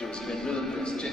Josie Van Willen Christian.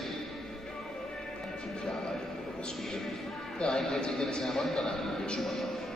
Fünf Jahre alt wurde gespielt. Der sich Dennis Hermann, danach Julia Schumacher.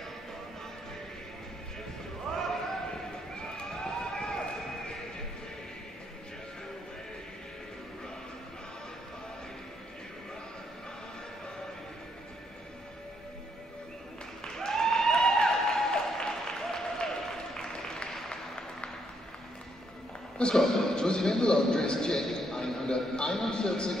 Let's go, Josie Wendel auf Grace Jake 141,5 und 41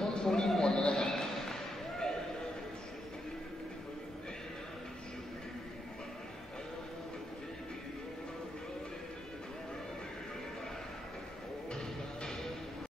und 14,5.